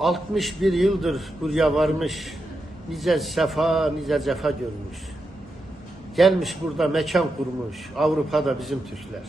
61 yıldır buraya varmış, nice sefa, nice cefa görmüş. Gelmiş burada mekan kurmuş. Avrupa'da bizim Türkler.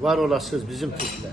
Var olasız bizim Türkler.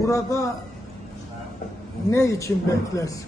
Burada ne için beklersin?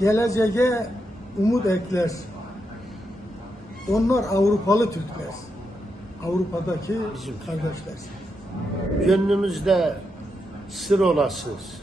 Geleceğe umut ekler. Onlar Avrupalı Türkler. Avrupa'daki Bizim kardeşler. Gönlümüzde sır olasız,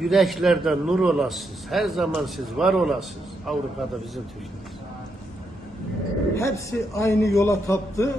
yüreklerde nur olasız, her zaman siz var olasız. Avrupa'da bizim Türkler. Hepsi aynı yola taptı.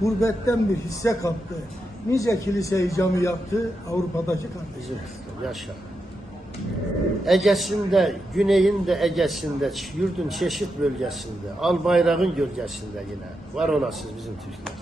Gurbetten bir hisse kaptı. Nice kilise camı yaptı Avrupa'daki Türkler, yaşa. Ege'sinde, güneyinde Ege'sinde, yurdun çeşit bölgesinde, al bayrağın gölgesinde yine. Var olasız bizim Türkler.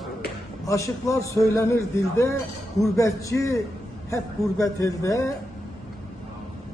Aşıklar söylenir dilde, gurbetçi hep gurbet elde.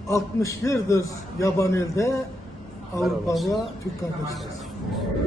60 yıldır yaban elde Avrupa'da Türk kardeşler.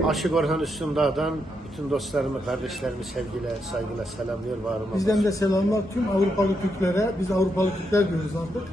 Aşık Orhan Üstündağ'dan bütün dostlarımı, kardeşlerimi sevgiyle, saygıyla selamlıyor. Var olun. Bizden de selamlar tüm Avrupalı Türklere. Biz Avrupalı Türkler diyoruz artık.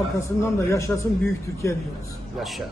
Arkasından da yaşasın büyük Türkiye diyoruz. Yaşa.